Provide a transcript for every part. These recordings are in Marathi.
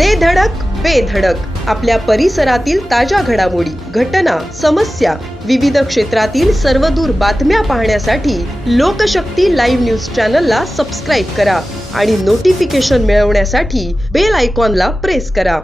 दे धडक बेधडक आपल्या परिसरातील ताज्या घडामोडी घटना समस्या विविध क्षेत्रातील सर्वदूर बातम्या पाहण्यासाठी लोकशक्ती लाईव्ह न्यूज चॅनलला सबस्क्राईब करा आणि नोटिफिकेशन मिळवण्यासाठी बेल आयकॉनला प्रेस करा.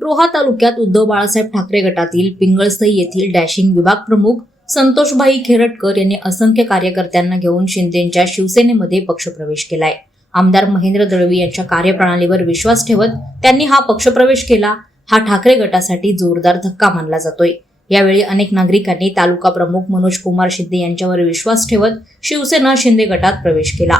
रोहा तालुक्यात उद्धव बाळासाहेब ठाकरे गटातील पिंगळसई येथील डॅशिंग विभाग प्रमुख संतोषभाई खेरटकर यांनी असंख्य कार्यकर्त्यांना घेऊन शिंदेच्या शिवसेनेमध्ये पक्षप्रवेश केलाय. आमदार महेंद्र दळवी यांच्या कार्यप्रणालीवर विश्वास ठेवत त्यांनी हा पक्षप्रवेश केला. हा ठाकरे गटासाठी जोरदार धक्का मानला जातोय. यावेळी अनेक नागरिकांनी तालुका प्रमुख मनोज कुमार शिंदे यांच्यावर विश्वास ठेवत शिवसेना शिंदे गटात प्रवेश केला.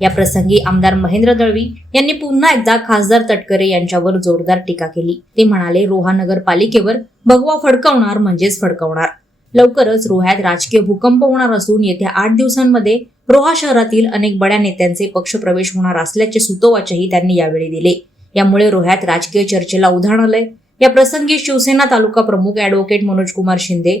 या प्रसंगी आमदार महेंद्र दळवी यांनी पुन्हा एकदा खासदार तटकरे यांच्यावर जोरदार टीका केली. ते म्हणाले रोहा नगरपालिकेवर भगवा फडकवणार म्हणजेच फडकवणार. लवकरच रोह्यात राजकीय भूकंप होणार असून येत्या आठ दिवसांमध्ये रोहा शहरातील अनेक बड्या नेत्यांचे पक्षप्रवेश होणार असल्याचे सुतोवाचही त्यांनी यावेळी दिले. यामुळे रोह्यात राजकीय चर्चेला उधाण आलंय. या प्रसंगी शिवसेना तालुका प्रमुख अॅडव्होकेट मनोज कुमार शिंदे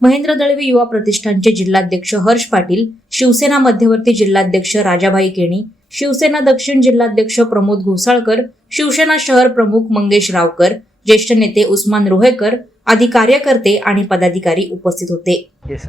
महेंद्र दळवी युवा प्रतिष्ठानचे जिल्हाध्यक्ष हर्ष पाटील शिवसेना मध्यवर्ती जिल्हाध्यक्ष राजाभाई केणी शिवसेना दक्षिण जिल्हाध्यक्ष प्रमोद घोसाळकर शिवसेना शहर प्रमुख मंगेश रावकर ज्येष्ठ नेते उस्मान रोहेकर आदी कार्यकर्ते आणि पदाधिकारी उपस्थित होते.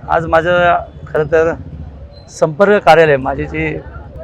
आज माझं खरं तर संपर्क कार्यालय माझी जी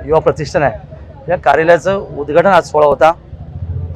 युवा प्रतिष्ठान आहे या कार्यालयाचं उद्घाटन आज सोहळा होता.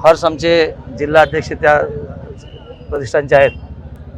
हर्ष आमचे जिल्हा अध्यक्ष त्या प्रतिष्ठानचे आहेत.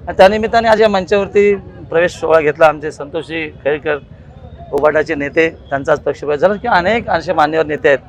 आणि त्यानिमित्ताने आज या मंचावरती प्रवेश सोहळा घेतला आमचे संतोषजी खेळकर उभाटाचे नेते त्यांचा आज पक्षप्रवेश झाला. किंवा अनेक असे मान्यवर नेते आहेत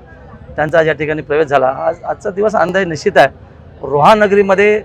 त्यांचा आज या ठिकाणी प्रवेश झाला. आज आजचा दिवस अंदाज निश्चित आहे. रोहानगरीमध्ये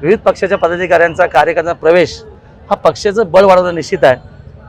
विविध पक्षाच्या पदाधिकाऱ्यांचा कार्यकर्त्यांचा प्रवेश हा पक्षाचं बळ वाढवणं निश्चित आहे.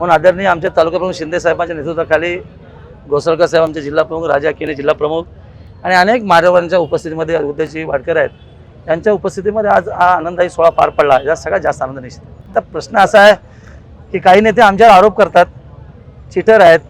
म्हणून आदरणीय आमच्या तालुकाप्रमुख शिंदे साहेबांच्या नेतृत्वाखाली घोसळकर साहेब आमचे जिल्हाप्रमुख राजा केने जिल्हाप्रमुख आणि अनेक मान्यवरांच्या उपस्थितीमध्ये उद्योगची वाडकर आहेत. त्यांच्या उपस्थितीमध्ये आज हा आनंददायी सोहळा पार पडला. या सगळ्यात जास्त आनंद निश्चित. आता प्रश्न असा आहे की काही नेते आमच्यावर आरोप करतात चिटर आहेत.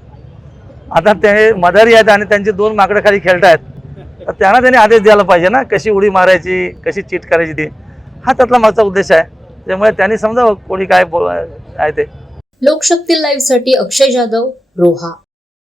आता ते मदारी आहेत आणि त्यांची दोन माकडं खाली खेळत आहेत. तर त्यांना त्यांनी आदेश द्यायला पाहिजे ना कशी उडी मारायची कशी चीट करायची ती. हा त्यातला माझा उद्देश आहे. त्यामुळे त्यांनी समजावं कोणी काय बोल आहे ते. लोकशक्ती लाईव्हसाठी अक्षय जाधव रोहा.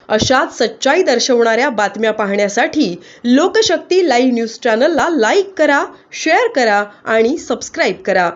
अशाच सच्चाई दर्शवणाऱ्या बातम्या पाहण्यासाठी लोकशक्ती लाईव्ह न्यूज चॅनलला लाईक करा शेअर करा आणि सबस्क्राईब करा.